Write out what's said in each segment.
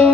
ตั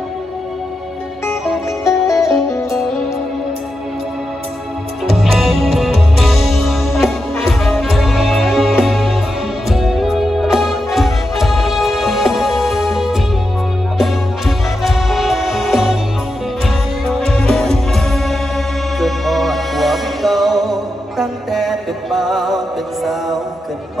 ้งแต่เป็นบ่าวเป็นสาวขึ้นไป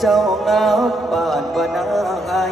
เจ้าเงาป่านว่านาไออาย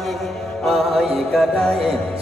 ก็ได้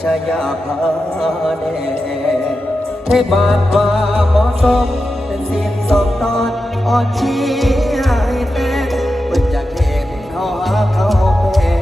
ชายาพาแน่ให้บาดว่าเหมาะสมเป็นสิ่งสองตอนอ่อนชี้ให้แต่เพิ่อยากเห็นเขาหาเขาแพ้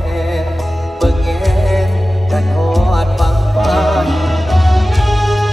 เบิ่งเห็นกันหอดบางบ้า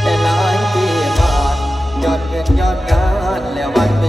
แต่หลายปีผ่านยอดเงินยอดงานและวันเว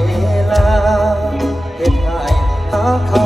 ลาเห็นหายหาเขา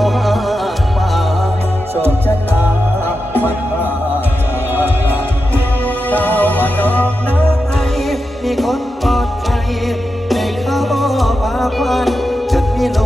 านจนมีโล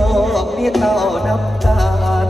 กมีเต้าน้ำตาล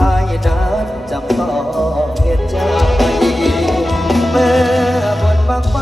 อายนั้นจำต้องเห็นใจเมื่อบนบางไฟ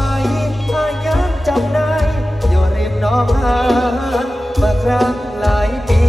อายังจำได้ อยู่ริมน้องหานเมื่อครั้งหลายปี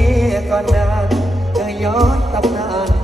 ก่อนนั้นเคยย้อนตำนาน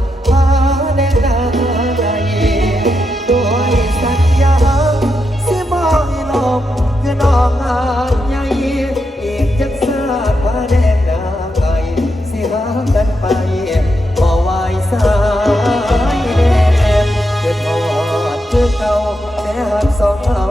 สองเรา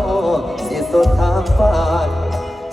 สิสุดทางฝัน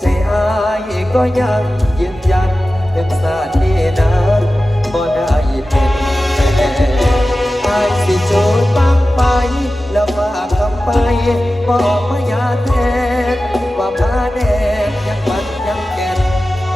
ใจอายก็ยังยืนยันถึงสาตินี้นั้นบ่ได้เป็นแฟนอายสิจูดบังไป แล้วฝากคำไปบอกพยาแทนว่าพาแดงยังมันยังแก่น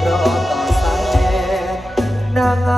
รอต่อสายแดนนางไอ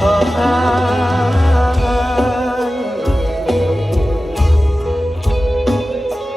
ของอาย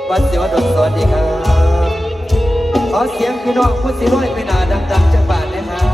วัดเสียวดนสวัสดีครับ ขอเสียงพี่น้องผู้สิร้อยไปหนาดังๆจังบาทนะครั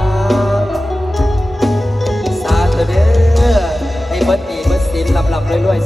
บ สาธุเด้อให้เบิดดีเบิดสินลำลำรวยๆ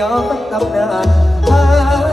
ย้อนตำนานพา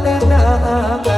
แดนนาไกล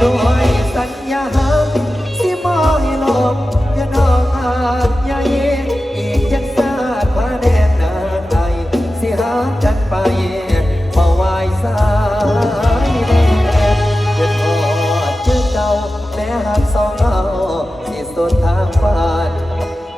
ด้วยสัญญาสิมอยลมจะน้องหานใหญ่อีกจักสาดพาแดนนาไกลสิหากันไปมาไหวสายแดนเกิดพอดชื่อเก่าแม้หักสองเราที่สุดทางฝัน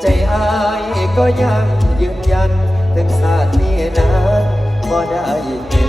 ใจอายก็ยังยืนยันถึงศาสตร์นี้นั้น บ่ได้เป็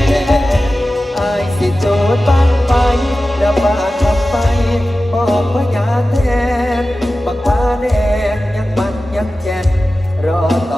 นแต่อายสิโจดบ้างไปแล้วฝาขับไปบอกพญาแทนบักพาแดงยังมันยังแจ่นรอต